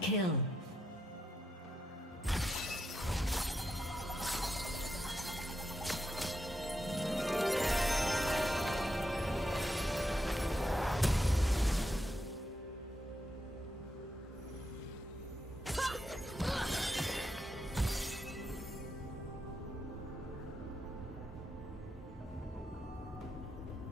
Kill.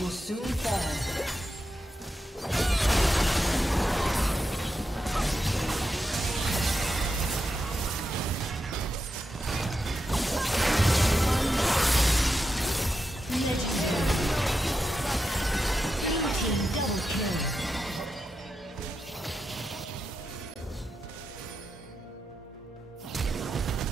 Will soon fall.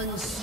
Unstoppable.